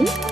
people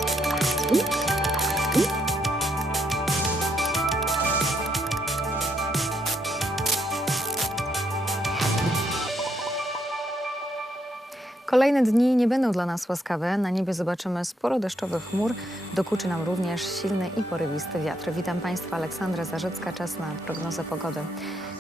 Kolejne dni nie będą dla nas łaskawe. Na niebie zobaczymy sporo deszczowych chmur. Dokuczy nam również silny i porywisty wiatr. Witam Państwa, Aleksandra Zarzycka. Czas na prognozę pogody.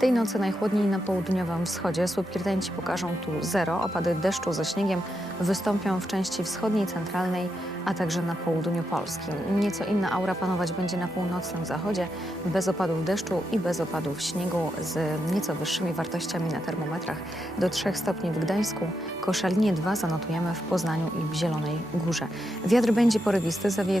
Tej nocy najchłodniej na południowym wschodzie. Słupki rtęci pokażą tu zero. Opady deszczu ze śniegiem wystąpią w części wschodniej, centralnej, a także na południu Polski. Nieco inna aura panować będzie na północnym zachodzie, bez opadów deszczu i bez opadów śniegu, z nieco wyższymi wartościami na termometrach. Do 3 stopni w Gdańsku, Koszalinie 2 zanotujemy w Poznaniu i w Zielonej Górze. Wiatr będzie porywisty, zawieje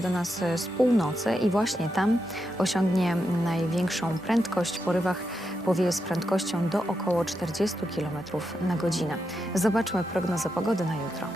do nas z północy i właśnie tam osiągnie największą prędkość. W porywach powieje z prędkością do około 40 km na godzinę. Zobaczmy prognozę pogody na jutro.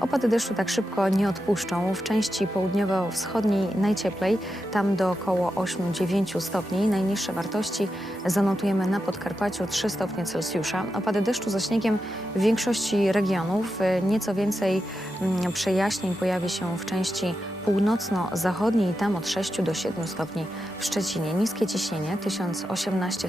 Opady deszczu tak szybko nie odpuszczą. W części południowo-wschodniej najcieplej, tam do około 8-9 stopni. Najniższe wartości zanotujemy na Podkarpaciu 3 stopnie Celsjusza. Opady deszczu ze śniegiem w większości regionów. Nieco więcej mm, przejaśnień pojawi się w części północno-zachodniej, tam od 6 do 7 stopni w Szczecinie. Niskie ciśnienie 1018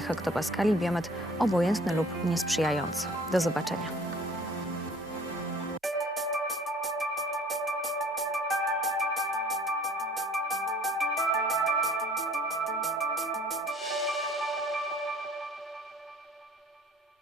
hektopaskali, biometr obojętny lub niesprzyjający. Do zobaczenia.